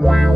Wow.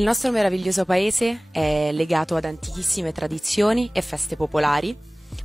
Il nostro meraviglioso paese è legato ad antichissime tradizioni e feste popolari.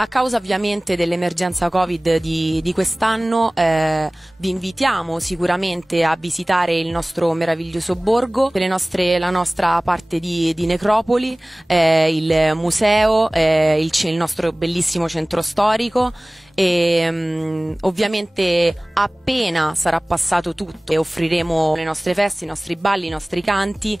A causa ovviamente dell'emergenza Covid di, di quest'anno eh, vi invitiamo sicuramente a visitare il nostro meraviglioso borgo, nostre, la nostra parte di, di necropoli, eh, il museo, eh, il, il nostro bellissimo centro storico e um, ovviamente appena sarà passato tutto offriremo le nostre feste, i nostri balli, i nostri canti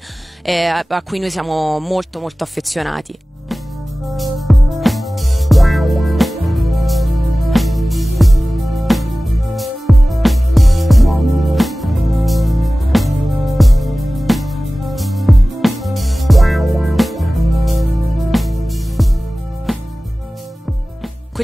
eh, a cui noi siamo molto molto affezionati.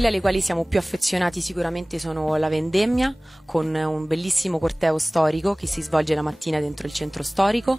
Quelle alle quali siamo più affezionati sicuramente sono la vendemmia, con un bellissimo corteo storico che si svolge la mattina dentro il centro storico.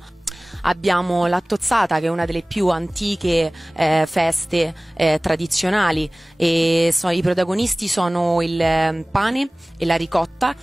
Abbiamo la Tozzata che è una delle più antiche eh, feste eh, tradizionali e so, i protagonisti sono il eh, pane e la ricotta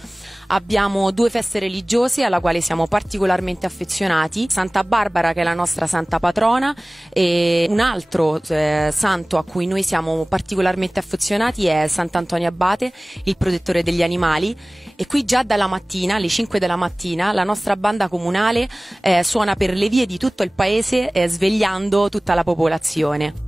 Abbiamo due feste religiose alla quale siamo particolarmente affezionati, Santa Barbara che è la nostra santa patrona e un altro eh, santo a cui noi siamo particolarmente affezionati è Sant'Antonio Abate, il protettore degli animali e qui già dalla mattina, alle 5 della mattina, la nostra banda comunale eh, suona per le vie di tutto il paese eh, svegliando tutta la popolazione.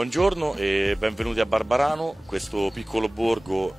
Buongiorno e benvenuti a Barbarano, questo piccolo borgo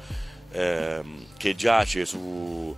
eh, che giace su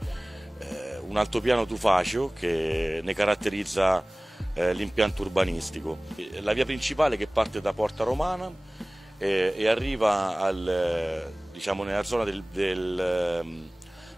eh, un altopiano tufaceo che ne caratterizza eh, l'impianto urbanistico. La via principale che parte da Porta Romana eh, e arriva al, diciamo, nella zona del, del ehm,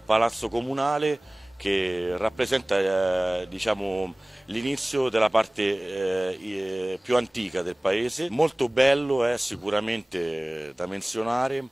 Palazzo Comunale che rappresenta eh, diciamo, l'inizio della parte eh, più antica del paese. Molto bello è sicuramente da menzionare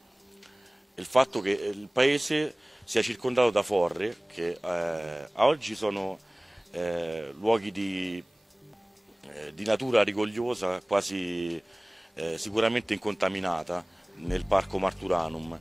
il fatto che il paese sia circondato da forre che eh, oggi sono eh, luoghi di, eh, di, natura rigogliosa, quasi eh, sicuramente incontaminata nel parco Marturanum.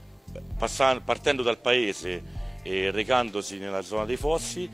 Passando, partendo dal paese e recandosi nella zona dei fossi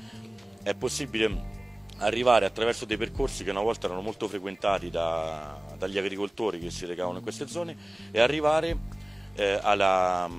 è possibile arrivare attraverso dei percorsi che una volta erano molto frequentati da, dagli agricoltori che si recavano in queste zone e arrivare eh, alla,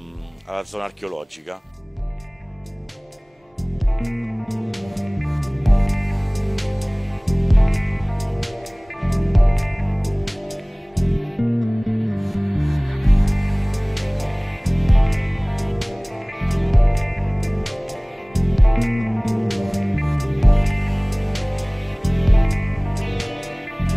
alla zona archeologica.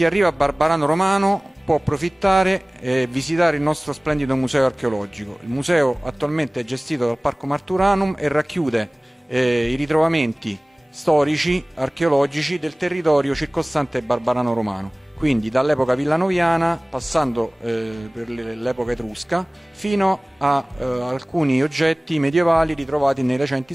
Chi arriva a Barbarano Romano può approfittare e visitare il nostro splendido museo archeologico. Il museo attualmente è gestito dal Parco Marturanum e racchiude eh, i ritrovamenti storici, archeologici del territorio circostante Barbarano Romano. quindi dall'epoca villanoviana, passando eh, per l'epoca etrusca, fino a eh, alcuni oggetti medievali ritrovati nei recenti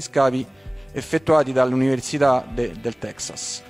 scavi effettuati dall'Università de, del Texas.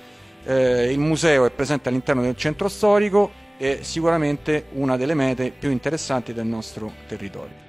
Eh, il museo è presente all'interno del centro storico e sicuramente una delle mete più interessanti del nostro territorio.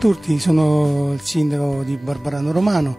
Tutti, sono il sindaco di Barbarano Romano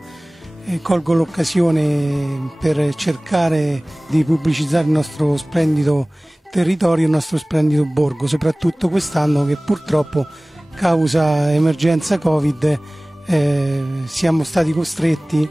e colgo l'occasione per cercare di pubblicizzare il nostro splendido territorio, il nostro splendido borgo, soprattutto quest'anno che purtroppo causa emergenza Covid eh, siamo stati costretti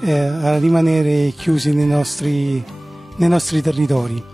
eh, a rimanere chiusi nei nostri, nei nostri territori.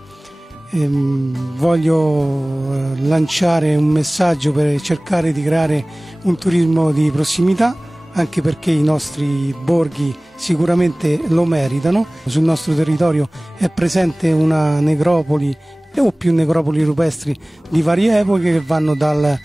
Ehm, voglio eh, lanciare un messaggio per cercare di creare un turismo di prossimità anche perché i nostri borghi sicuramente lo meritano. Sul nostro territorio è presente una necropoli o più necropoli rupestri di varie epoche che vanno dal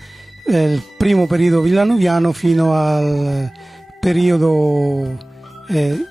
eh, primo periodo villanoviano fino al periodo eh,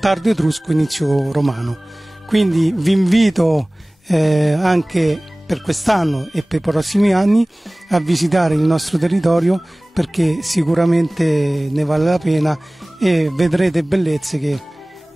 tardo etrusco, inizio romano. Quindi vi invito eh, anche per quest'anno e per i prossimi anni a visitare il nostro territorio perché sicuramente ne vale la pena e vedrete bellezze che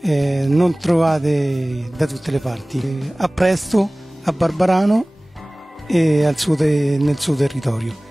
eh, non trovate da tutte le parti. A presto a Barbarano e suo nel suo territorio.